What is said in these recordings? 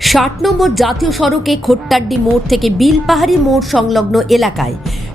ষাট নম্বর জাতীয় সড়কে খোট্টাড্ডি মোড় থেকে বিলপাহাড়ি মোড় সংলগ্ন এলাকায়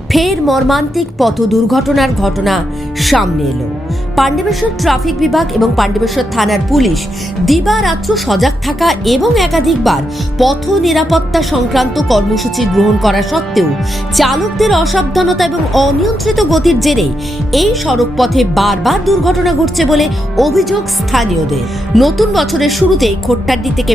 ফের মর্মান্তিক পথ দুর্ঘটনার ঘটনা সামনে এলো। পাণ্ডবেশ্বর ট্রাফিক বিভাগ এবং পাণ্ডবেশ্বর থানার পুলিশ দিবারাত্র সজাগ থাকা এবং একাধিকবার পথ নিরাপত্তা সংক্রান্ত কর্মসূচি গ্রহণ করা সত্ত্বেও চালকদের অসাবধানতা এবং অনিয়ন্ত্রিত গতির জেরে এই সড়ক পথে বারবার দুর্ঘটনা ঘটছে বলে অভিযোগ স্থানীয়দের। নতুন বছরের শুরুতেই খোট্টাড্ডি থেকে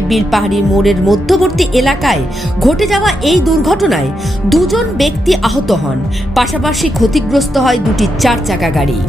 বিলপাহাড়ি মোড়ের মধ্যবর্তী এলাকায় ঘটে যাওয়া এই দুর্ঘটনায় দুজন ব্যক্তি আহত হন। পাশাপাশি ক্ষতিগ্রস্ত হয় দুটি চার চাকা গাড়ি।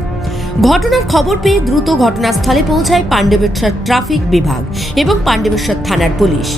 ঘটনার খবর পেয়ে দ্রুত ঘটনাস্থলে পৌঁছায় পাণ্ডবেশ্বর ট্রাফিক বিভাগ এবং পাণ্ডবেশ্বর থানার পুলিশ।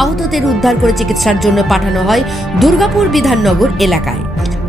আহতদের উদ্ধার করে চিকিৎসার জন্য পাঠানো হয় দুর্গাপুর বিধাননগর এলাকায়।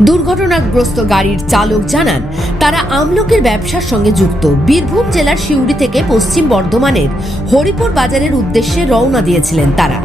দুর্ঘটনাগ্রস্ত গাড়ির চালক জানান, তারা আমলকের ব্যবসার সঙ্গে যুক্ত। বীরভূম জেলার সিউড়ি থেকে পশ্চিম বর্ধমানের হরিপুর বাজারের উদ্দেশ্যে রওনা দিয়েছিলেন তারা।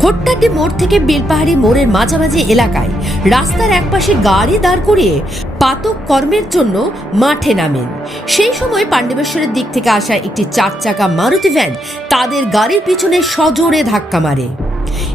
খোট্টাড্ডি মোড় থেকে বেলপাহাড়ি মোড়ের মাঝামাঝি এলাকায় রাস্তার একপাশে গাড়ি দাঁড় করিয়ে পাতক কর্মের জন্য মাঠে নামেন। সেই সময় পাণ্ডবেশ্বরের দিক থেকে আসা একটি চার চাকা মারুতি ভ্যান তাদের গাড়ির পিছনে সজোরে ধাক্কা মারে।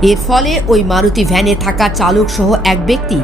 এর ফলে ওই মারুতি ভ্যানে থাকা চালক সহ এক ব্যক্তি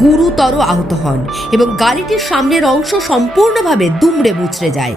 গুরুতর আহত হন এবং গাড়িটির সামনের অংশ সম্পূর্ণভাবে দুমড়ে মুচড়ে যায়।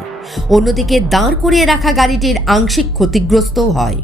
অন্যদিকে দাঁড় করিয়ে রাখা গাড়িটির আংশিক ক্ষতিগ্রস্তও হয়।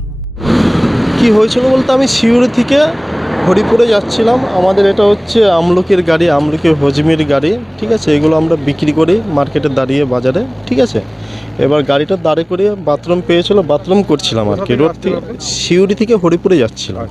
কি হয়েছিল বলতে আমি সিউড়ি থেকে হরিপুরে যাচ্ছিলাম। আমাদের এটা হচ্ছে আমলকির গাড়ি, আমলকি হজমির গাড়ি, ঠিক আছে? এগুলো আমরা বিক্রি করি মার্কেটে দাঁড়িয়ে বাজারে, ঠিক আছে? এবার গাড়িটা দাঁড়ে করে বাথরুম পেয়েছিল, বাথরুম করছিলাম আর কি। রোড থেকে সিউড়ি থেকে হরিপুরে যাচ্ছিলাম,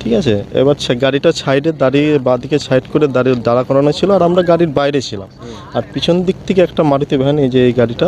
ঠিক আছে? এবার গাড়িটা সাইডে দাঁড়িয়ে, বাঁদিকে সাইড করে দাঁড়িয়ে দাঁড়া করানো ছিল আর আমরা গাড়ির বাইরে ছিলাম। আর পিছন দিক থেকে একটা মারুতি ভ্যান, এই যে এই গাড়িটা,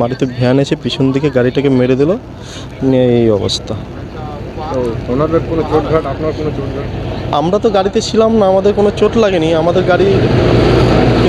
মারুতি ভ্যান এসে পিছন দিকে গাড়িটাকে মেরে দিল। নিয়ে এই অবস্থা। তো ওনাদের কোনো চোটঘাট আপনার কোনো চোটঘাট আমরা তো গাড়িতে ছিলাম না আমাদের কোনো চোট লাগেনি। আমাদের গাড়ি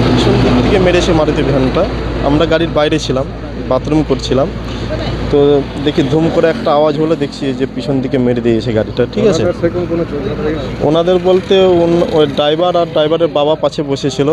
পিছন দিক থেকে মেরেছে মারুতি ভ্যানটা। আমরা গাড়ির বাইরে ছিলাম বাথরুম করছিলাম। তো দেখি ধুম করে একটা আওয়াজ হলো দেখছি যে পিছন দিকে মেরে দিয়েছে গাড়িটা ঠিক আছে? ওনাদের বলতে ওই ড্রাইভার আর ড্রাইভারের বাবা পাশে বসেছিল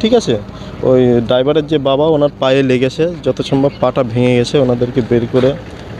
ঠিক আছে? ওই ড্রাইভারের যে বাবা ওনার পায়ে লেগেছে যত সম্ভব পাটা ভেঙে গেছে ওনাদেরকে বের করে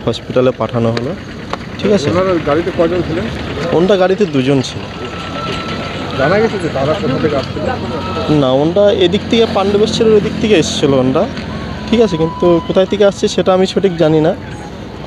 হসপিটালে পাঠানো হলো। ঠিক আছে। গাড়িতে কজন ছিলেন? ওনটা গাড়িতে দুজন ছিল। জানা গেছে যে তারা থেকে আসছিল? না ওনটা এদিক থেকে পাণ্ডবেশ্বরের ওদিক থেকে এসেছিল ওনটা। ঠিক আছে কিন্তু কোথায় থেকে আসছে সেটা আমি সঠিক জানি না।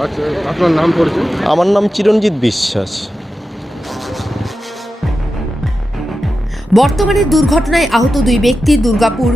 আচ্ছা আপনার নাম পড়ছে আমার নাম চিরঞ্জিত বিশ্বাস। বর্তমানে দুর্ঘটনায় আহত দুই ব্যক্তি দুর্গাপুর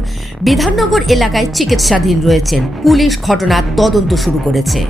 বিধাননগর এলাকায় চিকিৎসাধীন রয়েছেন। পুলিশ ঘটনার তদন্ত শুরু করেছে।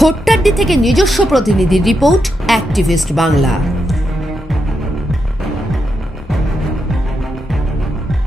খোট্টাড্ডি থেকে নিজস্ব প্রতিনিধি রিপোর্ট অ্যাক্টিভিস্ট বাংলা।